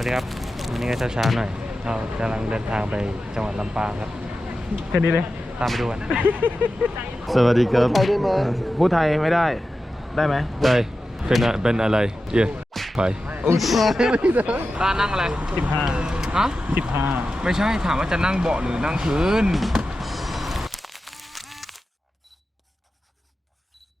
วัสดีครับ วันนี้ก็เช้าๆหน่อย เรากำลังเดินทางไปจังหวัดลำปางครับ แค่นี้เลย ตามไปดูกัน สวัสดีครับ พูดไทยไม่ได้ ได้ไหมได้เป็นอะเป็นอะไร เย่ไปตานั่งอะไร15ฮะ15ไม่ใช่ ถามว่าจะนั่งเบาะหรือนั่งพื้น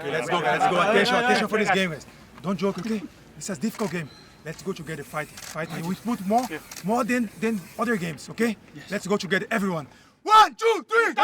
Okay, let's go, guys. Let's go. Attention, attention for this game, guys. Don't joke, okay? It's a difficult game. Let's go together, fight, fight. We put more, more than than other games, okay? Let's go together, everyone. One, two, three. go!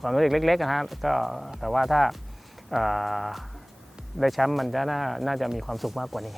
ความรู้สึกเล็กๆนะฮะก็แต่ว่าถ้าเอ่อได้แชมป์มันจะน่าน่าจะมีความสุขมากกว่านี้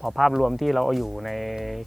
พอภาพรวมที่เราเอาอยู่ใน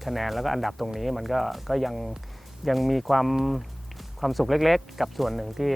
คะแนนแล้วก็อันดับตรงนี้มันก็ก็ยังยังมีความ ความสุขเล็กๆ กับส่วนหนึ่งที่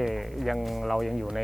ยังเรายังอยู่ใน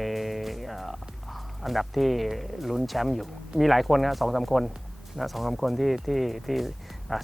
อันดับที่ลุ้นแชมป์อยู่ มีหลายคนนะสองสามคนนะสองสามคนที่ที่ที่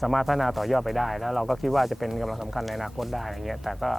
สามารถพัฒนาต่อยอดไปได้ แล้วเราก็คิดว่าจะเป็นกำลังสำคัญในอนาคตได้อะไรเงี้ยแต่ก็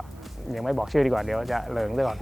ยังไม่บอกชื่อดีกว่าเดี๋ยวจะเลิงซะก่อน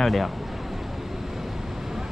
แม่เดียว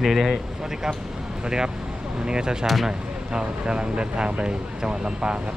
เดี๋ยวเดี๋ยวสวัสดีครับ สวัสดีครับ วันนี้ก็เช้าๆหน่อย เรากำลังเดินทางไปจังหวัดลำปางครับ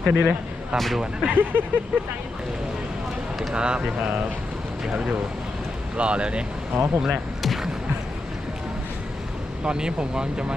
แค่นี้เลย ตามไปดูกัน สวัสดีครับสวัสดีครับสวัสดีครับพี่ดูหล่อแล้วนี่ อ๋อผมแหละ ตอนนี้ผมกำลังจะมา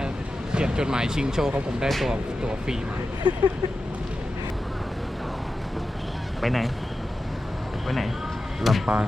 เขียนจดหมายชิงโชว์เขาผมได้ตัวตัวฟรีมา ไปไหน ไปไหน ลำปาง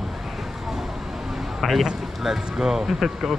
ไปยัง let's go Let's go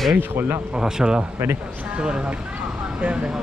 เฮ้ยชนแล้วอ๋อชนแล้วไปดิสู้เลยครับเต้นเลยครับ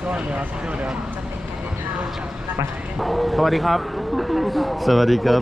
สู้เลยครับสู้เลยครับไปสวัสดีครับ สวัสดีครับ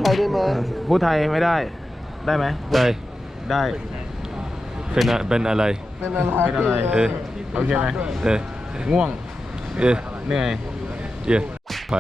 พูดไทยไม่ได้ ได้ไหมได้ ได้ เป็นอะเป็นอะไร เป็นอะไรเออ โอเคไหมเออ ง่วง เออ เหนื่อยเย่ไป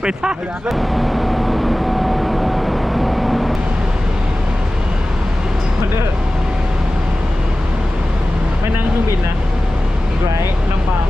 ไปได้ค อนเดอร์ ไม่นั่งเครื่องบินนะไรลำปาง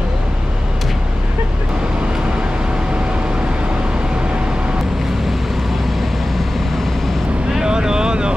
no no no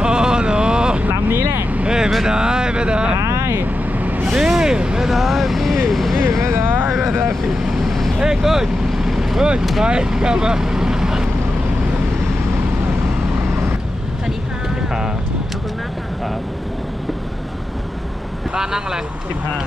no ลำนี้แหละ เฮ้ยไม่ได้ไม่ได้ได้พี่ไม่ได้พี่พี่ไม่ได้ไม่ได้พี่เฮ้ยกูกูไปกลับมาสวัสดีค่ะ ครับ ขอบคุณมากค่ะ ครับ ตานั่งอะไรสิบห้า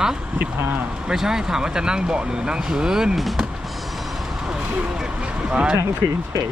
ฮะสิบห้าไม่ใช่ถามว่าจะนั่งเบาะหรือนั่งพื้นนั่งพื้นเฉย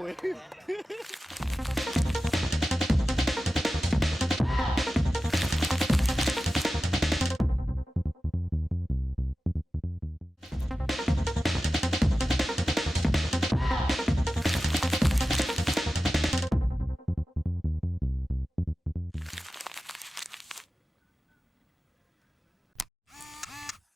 คุย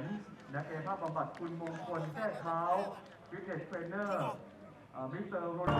ถียรนักกายภาพบำบัดคุณมงคลแท้เท้าวิเทสเทรนเนอร์มิสเตอร์โรน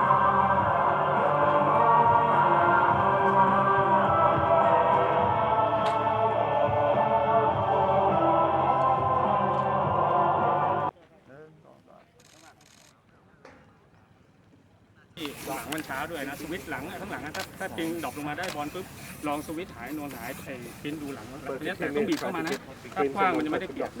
หลังมันช้าด้วยนะสวิตช์หลังอะข้างหลังอะถ้าถ้าจริงดรอปลงมาได้บอลปุ๊บลองสวิตช์หายนวลหายไอ้พินดูหลังแล้วเนี่ยแต่ต้องบีบเข้ามานะถ้ากว้างมันจะไม่ได้เปรียบน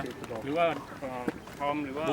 ะหรือว่าเอ่อทอมหรือว่า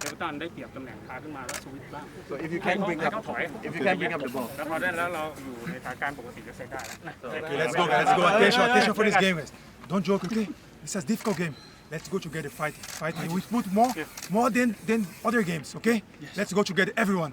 เดวิตันได้เปรียบตำแหน่งพาขึ้นมาแล้วสวิตช์บ้าง So if you ให้ can เขา bring ให้ up, เขาถอย if you can bring up the ball. แล้วพอได้แล้วเราอยู่ในสถานการณ์ปกติจะเซตได้แล้วนะ Okay, let's go, guys. Let's go. Attention, attention for this game, guys. Don't joke, okay? This is a difficult game. Let's go together, fighting, fighting. We put more, more than than other games, okay? Let's go together, everyone.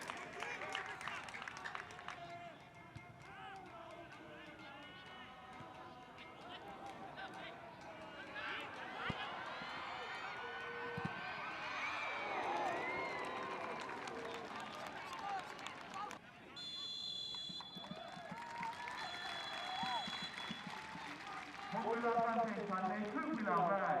เวลาการแข่งขันในครึ่งเวลาแรก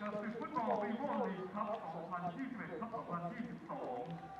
กับศึกฟุตบอลวีโวลีกครับ 2021 ครับ 2022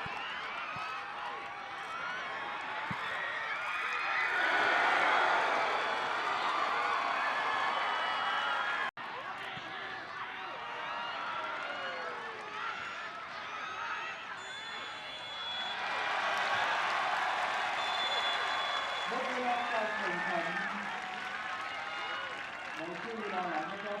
ช่วงเวลาหลังนะครับ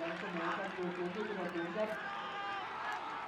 ยังเสมอกันอยู่ศูนย์ที่จังหวัดศูนย์ครับ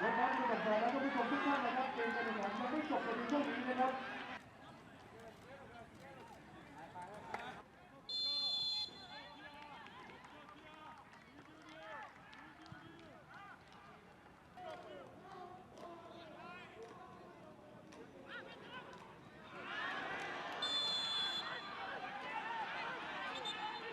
รถน้ำกับแฟนและท่านผู้ชมทุกท่านนะครับเกมการแข่งขันยังไม่จบในช่วงนี้นะครับ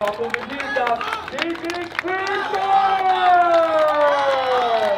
ขอบคุณเป็นที่จากดีกรีควีนบอย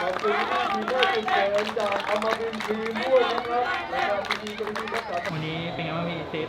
ขอบคุณที่ทีมได้เป็นแสนจากอมรินทร์ทีมด้วยนะครับและการทีมกรีรักษา วันนี้เป็นไงบ้างพี่เซฟ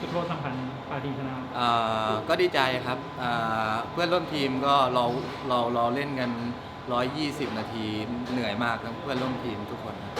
จุดโทษสำคัญปาดีชนะอ่าก็ดีใจครับอ่าเพื่อนร่วมทีมก็เราเราเราเล่นกัน 120 นาทีเหนื่อยมากครับเพื่อนร่วมทีมทุกคนครับ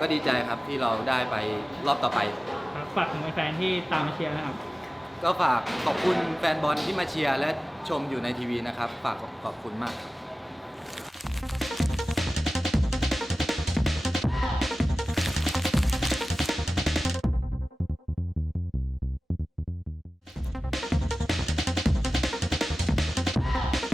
ก็ดีใจครับที่เราได้ไปรอบต่อไป ฝากถึงแฟนๆที่ตามมาเชียร์นะครับ ก็ฝากขอบคุณแฟนบอลที่มาเชียร์และชมอยู่ในทีวีนะครับ ฝากขอบคุณมากครับ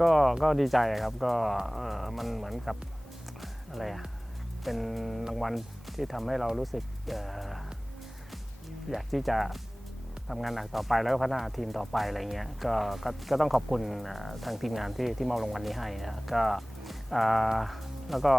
ก็ก็ดีใจครับก็มันเหมือนกับอะไรอะเป็นรางวัลที่ทำให้เรารู้สึกอยากที่จะทำงานหนักต่อไปแล้วก็พัฒนาทีมต่อไปอะไรเงี้ยก็ก็ก็ต้องขอบคุณทางทีมงานที่ที่มอบรางวัลนี้ให้นะก็แล้วก็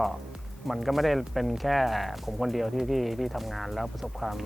มันก็ไม่ได้เป็นแค่ผมคนเดียวที่ที่ที่ทำงานแล้วประสบความ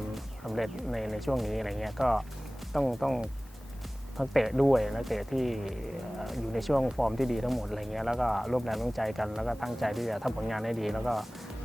สำเร็จในในช่วงนี้อะไรเงี้ยก็ต้องต้อง ทั้งเตะด้วยและเตะที่อยู่ในช่วงฟอร์มที่ดีทั้งหมดอะไรเงี้ยแล้วก็ร่วมแรงร่วมใจกัน แล้วก็ตั้งใจที่จะทำผลงานให้ดี แล้วก็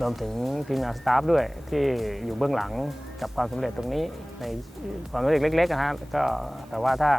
รวมถึงทีมงานสตาฟด้วยที่อยู่เบื้องหลังกับความสำเร็จตรงนี้ในความสำเร็จเล็กๆนะฮะก็แต่ว่าถ้า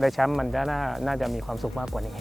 ได้แชมป์มันจะน่าน่าจะมีความสุขมากกว่านี้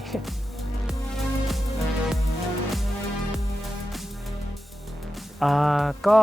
ก็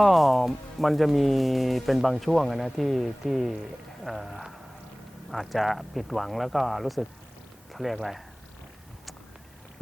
มันจะมีเป็นบางช่วงนะที่ที่ อาจจะผิดหวังแล้วก็รู้สึกเขาเรียกอะไร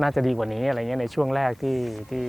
น่าจะดีกว่านี้อะไรเงี้ยในช่วงแรกที่ที่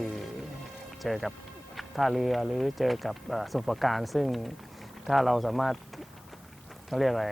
เจอกับท่าเรือหรือเจอกับสมุปราการซึ่งถ้าเราสามารถเขาเรียกอะไร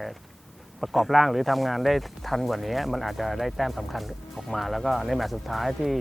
ประกอบร่างหรือทำงานได้ทันกว่านี้ มันอาจจะได้แต้มสำคัญออกมา แล้วก็ในแมตช์สุดท้ายที่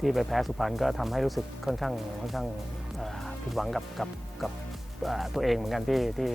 ที่ไปแพ้สุพรรณก็ทำให้รู้สึกค่อนข้างค่อนข้างผิดหวังกับกับกับตัวเองเหมือนกันที่ที่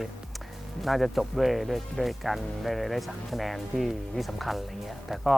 น่าจะจบด้วยด้วยด้วยการได้ได้สามคะแนนที่ที่สำคัญอะไรเงี้ยแต่ก็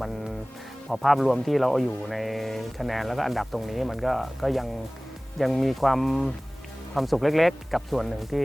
มันพอภาพรวมที่เราเอาอยู่ในคะแนนแล้วก็อันดับตรงนี้มันก็ก็ยังยังมีความความสุขเล็กๆ กับส่วนหนึ่งที่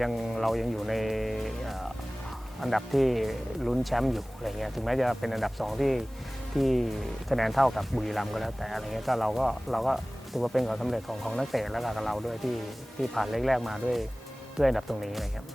ยังเรายังอยู่ในอันดับที่ลุ้นแชมป์อยู่อะไรเงี้ยถึงแม้จะเป็นอันดับสองที่ที่คะแนนเท่ากับบุรีรัมย์ก็แล้วแต่อะไรเงี้ยก็เราก็เราก็ถือว่าเป็นความสำเร็จของของนักเตะและกับเราด้วยที่ที่ผ่านเล็กแรกมาด้วย ด้วยอันดับตรงนี้อะครับ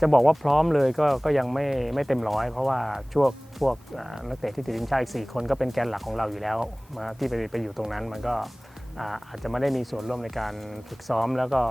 จะบอกว่าพร้อมเลยก็ก็ยังไม่ไม่เต็มร้อย เพราะว่าช่วงพวกนักเตะที่ติดทีมชาติอีกสี่คนก็เป็นแกนหลักของเราอยู่แล้วมาที่ไปไปอยู่ตรงนั้นมันก็อาจจะไม่ได้มีส่วนร่วมในการฝึกซ้อมแล้วก็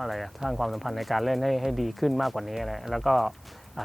อะไรสร้างความสัมพันธ์ในการเล่นให้ให้ดีขึ้นมากกว่านี้อะไรแล้วก็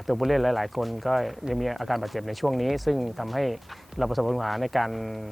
ตัวผู้เล่นหลาย ๆ คนก็ยังมีอาการบาดเจ็บในช่วงนี้ ซึ่งทำให้เราประสบปัญหาในการ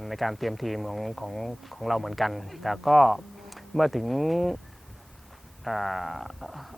ในการเตรียมทีมของของของเราเหมือนกัน แต่ก็เมื่อถึงอ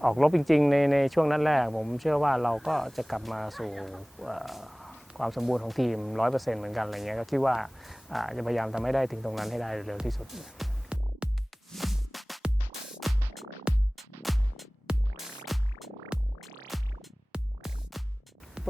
ออกรบจริง ๆ ในในช่วงนั้นแรก ผมเชื่อว่าเราก็จะกลับมาสู่ความสมบูรณ์ของทีม 100%เหมือนกันอะไรเงี้ยก็คิดว่าจะพยายามทำให้ได้ถึงตรงนั้นให้ได้เร็วที่สุด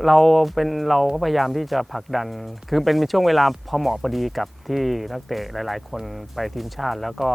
เราเป็นเราก็พยายามที่จะผลักดัน คือเป็นช่วงเวลาพอเหมาะพอดีกับที่นักเตะหลาย ๆ คนไปทีมชาติ แล้วก็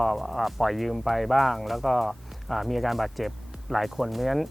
ปล่อยยืมไปบ้าง แล้วก็มีอาการบาดเจ็บหลายคนเพราะฉะนั้น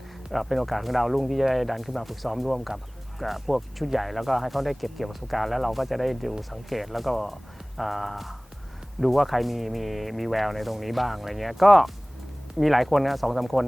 เป็นโอกาสของดาวรุ่งที่จะได้ดันขึ้นมาฝึกซ้อมร่วมกับพวกชุดใหญ่แล้วก็ให้เขาได้เก็บเกี่ยวประสบการณ์แล้วเราก็จะได้ดูสังเกตแล้วก็ดูว่าใครมีมีมีแววในตรงนี้บ้างอะไรเงี้ยก็มีหลายคนนะสองสามคน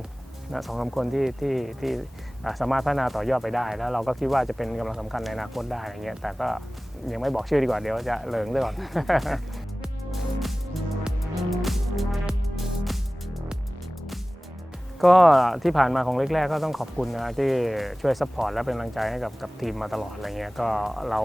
นะสองสามคนที่ที่ที่ สามารถพัฒนาต่อยอดไปได้ แล้วเราก็คิดว่าจะเป็นกำลังสำคัญในอนาคตได้อะไรเงี้ยแต่ก็ยังไม่บอกชื่อดีกว่าเดี๋ยวจะเหลิงซะก่อน ก็ที่ผ่านมาของเล็กแรกก็ต้องขอบคุณนะที่ช่วยซัพพอร์ตและเป็นกำลังใจให้กับกับทีมมาตลอดอะไรเงี้ยก็เรา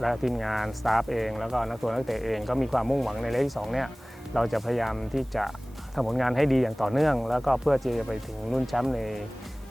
และทีมงานสตาฟเอง แล้วก็นักตัวนักเตะเองก็มีความมุ่งหวังในเลขที่สองเนี่ยเราจะพยายามที่จะทำผลงานให้ดีอย่างต่อเนื่อง แล้วก็เพื่อจะไปถึงรุ่นแชมป์ใน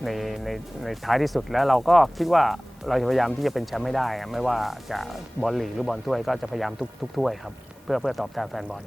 ในในในท้ายที่สุดแล้วเราก็คิดว่าเราจะพยายามที่จะเป็นแชมป์ไม่ได้ ไม่ว่าจะบอลลีหรือบอลถ้วยก็จะพยายามทุกทุกถ้วยครับ เพื่อเพื่อตอบแทนแฟนบอล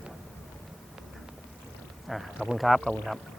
อะขอบคุณครับ ขอบคุณครับ